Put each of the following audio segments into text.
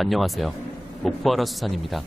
안녕하세요. 목포아라 수산입니다.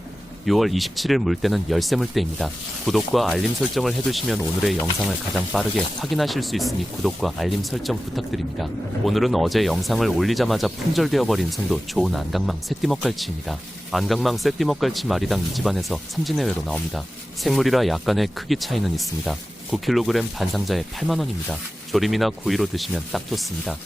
6월 27일 물때는 열쇠 물때입니다. 구독과 알림 설정을 해두시면 오늘의 영상을 가장 빠르게 확인하실 수 있으니 구독과 알림 설정 부탁드립니다. 오늘은 어제 영상을 올리자마자 품절되어버린 선도 좋은 안강망 새띠먹갈치입니다. 안강망 새띠먹갈치 마리당 이 집안에서 삼진해외로 나옵니다. 생물이라 약간의 크기 차이는 있습니다. 9kg 반상자에 8만원입니다. 조림이나 구이로 드시면 딱 좋습니다.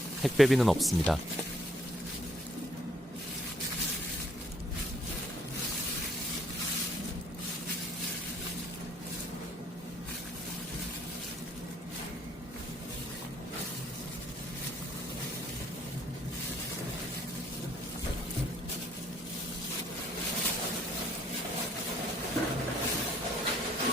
택배비는 없습니다.